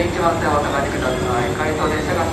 11番線お下がりください。回電車が